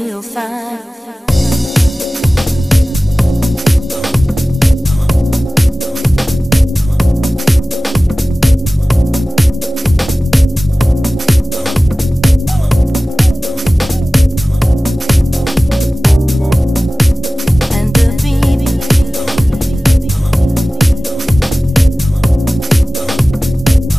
feel fine.